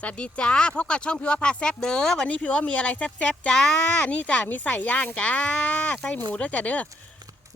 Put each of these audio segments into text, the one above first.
สวัสดีจ้าพบกับช่องพิวว่าพาแซบเด้อวันนี้พิวว่ามีอะไรแซบๆจ้า นี่จ้ะมีไส้ย่างจ้าไส้หมูด้วยจ้ะเด้อ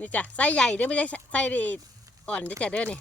นี่จ้ะไส้ใหญ่เด้อไม่ใช่ไส้อ่อนด้อจ้ะเด้อนี่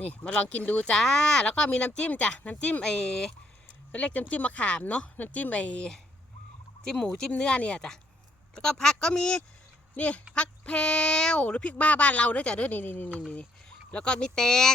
นี่มาลองกินดูจ้า แล้วก็มีน้ำจิ้มจ้ะน้ำจิ้มไอ้เขาเรียกน้ำจิ้มมะขามเนาะน้ำจิ้มไอ้จิ้มหมูจิ้มเนื้อเนี่ยจ้ะแล้วก็ผักก็มีนี่ผักแพวหรือพริกบ้าบ้านเราด้วยจ้ะเด้อนี่นี่นี่นี่แล้วก็มีแตง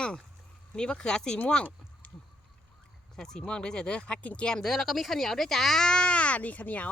มีมะเขือสีม่วง ใส่สีม่วงด้วยจ้ะเด้อพักกินแก้มเด้อแล้วก็มีข้าวเหนียวด้วยจ้านี่ข้าวเหนียว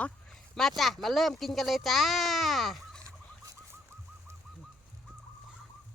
มาจ้ะมาเริ่มกินกันเลยจ้า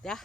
เดี๋ยว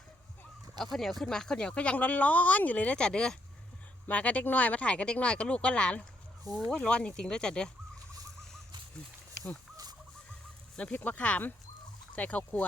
เอาข้าวเหนียวขึ้นมาข้าวเหนียวก็ยังร้อนๆอยู่เลยนะจ้ะเด้อมาก็เด็กน้อยมาถ่ายก็เด็กน้อยก็ลูกก็หลานโอ้ยร้อนจริงๆด้วยจ้ะเด้อน้ำพริกมะขาม ใส่ข้าวคั่ว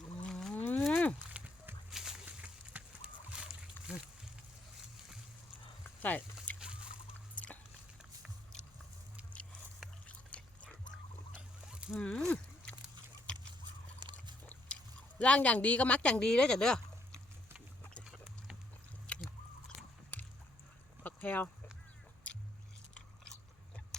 อืม ใส่อืม ร่างอย่างดีก็มักอย่างดีด้วยจ้ะเด้อผักแพรว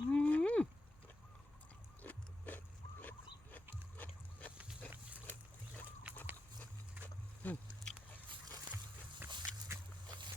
อืม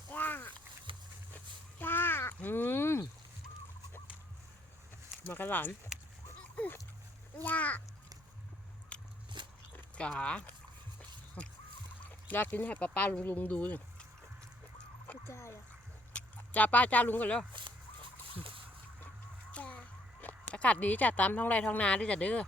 จ้าจ้า อืม มากระหลานจ้าจ๋าอยากกินให้ป้าป้าลุงลุงดูนี่จ้าเหรอจ้าป้าจ้าลุงกันแล้วจ้าอากาศดีจ้ะตามท้องไร่ท้องนาด้วยจ้ะเด้อ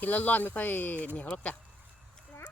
กินร้อนๆไม่ค่อยเหนียวหรอกจ้ะนะ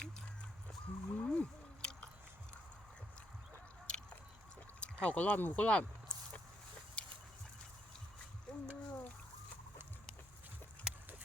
อืม เขาก็ร้อนหมูก็ร้อน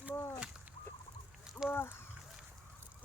บัวบัว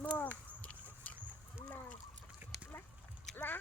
บัวมามามา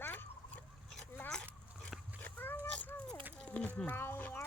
มามาไปอะ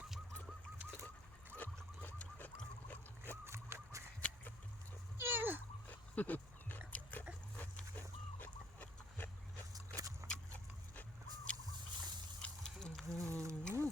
อืม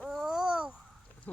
โอ้โอ้โอ้ เอา หล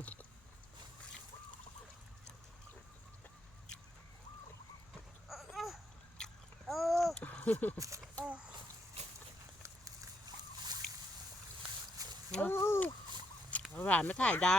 านมาถ่ายดา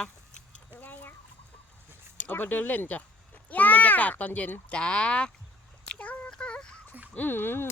ได้นะเอามาเดินเล่นจ้ะชมบรรยากาศตอนเย็นจ้าจ้าค่ะอืมอืม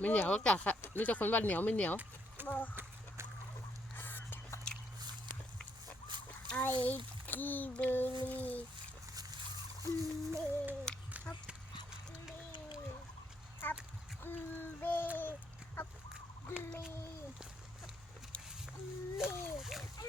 ไม่เหนียวหรอกจ้ะค่ะนี่จะคนว่าเหนียวไม่เหนียวไอกีเบลีเมฮับเมฮับเมฮับเมเม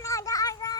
ลาดาดา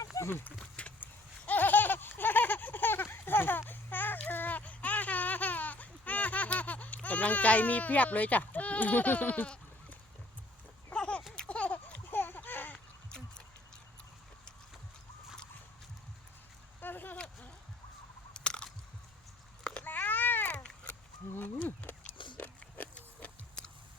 กำลัง ใจมีเพียบเลยจ้ะมาอืม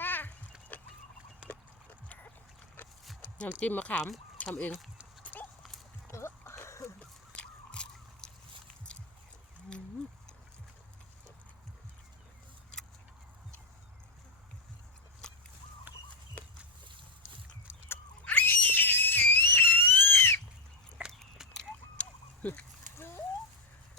มาน้ำจิ้มมะขามทำเอง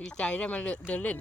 ดีใจได้มาเดินเล่น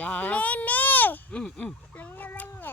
จ้าแม่แม่อืมอืมมันจะมันไหน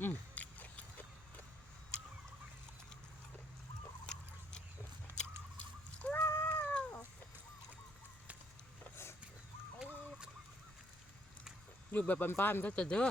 อืมว้าวอยู่แบบบ้านๆก็จะเด้อ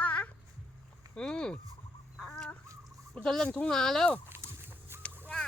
อะอืม อะกูจะเล่นทุ่งนาแล้วน่ะ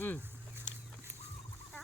อืมอะ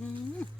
อืมชิ้น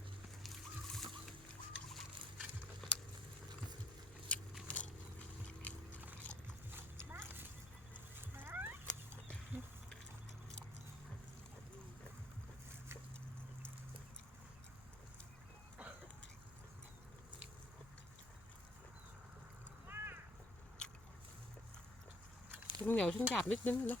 เหนียวชิ้นหยาบนิดนึงนะ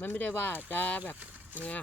มันไม่ได้ว่าจะแบบเนี่ย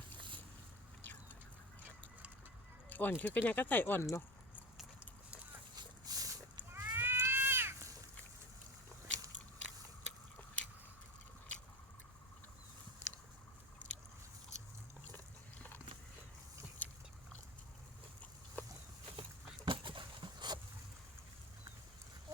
อ่อนคือกันยังก็ใส่อ่อนเนาะ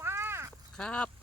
ลาครับ